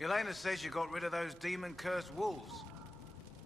Elena says you got rid of those demon-cursed wolves.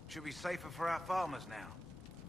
Should be safer for our farmers now.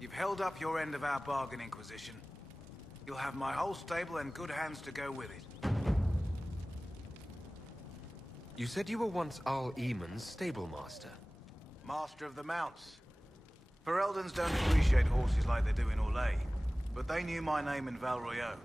You've held up your end of our bargain, Inquisition. You'll have my whole stable and good hands to go with it. You said you were once Arl Eamon's stable master. Master of the Mounts. Fereldans don't appreciate horses like they do in Orlais, but they knew my name in Val Royeaux.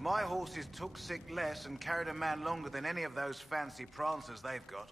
My horses took sick less and carried a man longer than any of those fancy prancers they've got.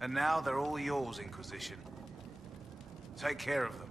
And now they're all yours, Inquisition. Take care of them.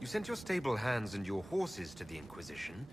You sent your stable hands and your horses to the Inquisition.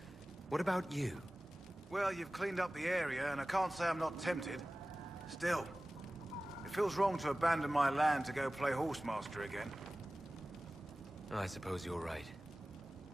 What about you? Well, you've cleaned up the area, and I can't say I'm not tempted. Still, it feels wrong to abandon my land to go play horsemaster again. I suppose you're right.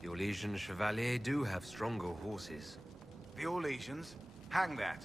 The Orlesian Chevalier do have stronger horses. The Orlesians? Hang that.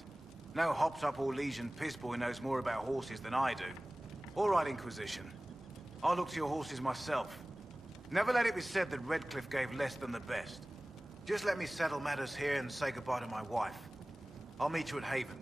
No hopped-up Orlesian pissboy knows more about horses than I do. All right, Inquisition. I'll look to your horses myself. Never let it be said that Redcliffe gave less than the best. Just let me settle matters here and say goodbye to my wife. I'll meet you at Haven.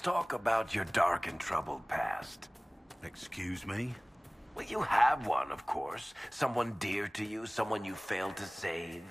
Talk about your dark and troubled past. Excuse me? Well, you have one, of course. Someone dear to you, someone you failed to save.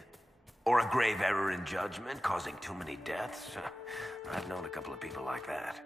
Or a grave error in judgment, causing too many deaths. I've known a couple of people like that.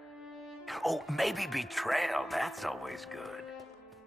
Oh, maybe betrayal. That's always good.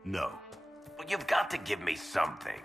No. Well, you've got to give me something.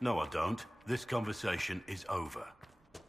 No, I don't. This conversation is over.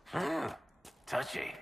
Hmm. Touchy.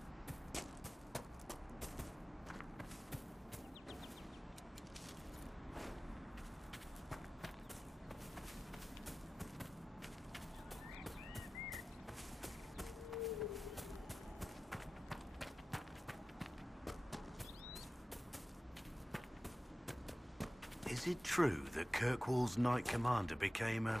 Is it true that Kirkwall's Knight Commander became a...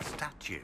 statue?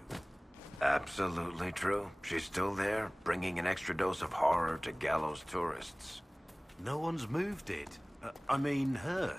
Absolutely true. She's still there, bringing an extra dose of horror to Gallows tourists. No one's moved it. Uh, I mean, her.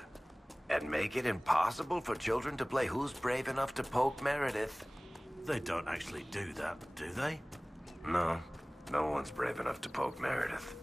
And make it impossible for children to play Who's Brave Enough to Poke Meredith? They don't actually do that, do they? No. No one's brave enough to poke Meredith.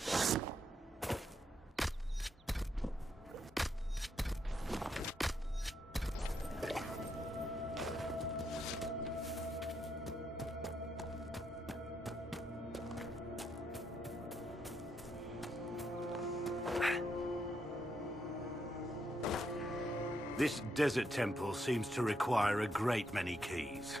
This desert temple seems to require a great many keys.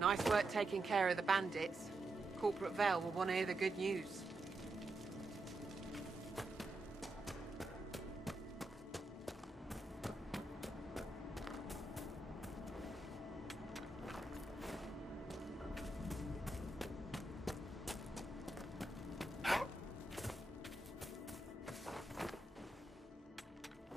Nice work taking care of the bandits. Corporal Vale will want to hear the good news.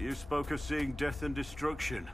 You spoke of seeing death and destruction.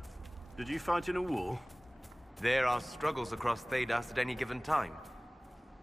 Did you fight in a war? There are struggles across Thedas at any given time.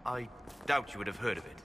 I doubt you would have heard of it,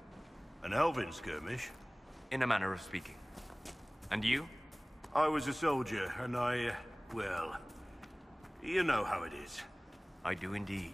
An elven skirmish? in a manner of speaking. And you? I was a soldier, and I, uh, well, you know how it is. I do indeed.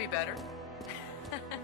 Be better.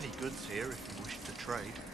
many goods here if you wish to trade.